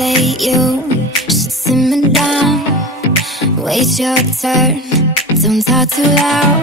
say you should simmer down. Wait your turn, don't talk too loud.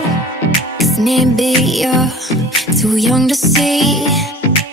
Cause maybe you're too young to see.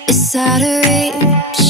It's out of reach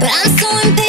But I'm so impatient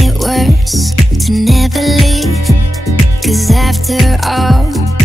it worse to never leave. Cause after all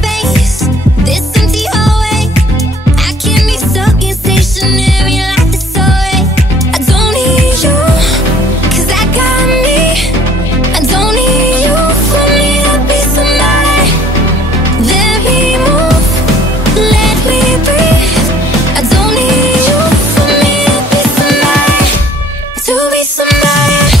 matter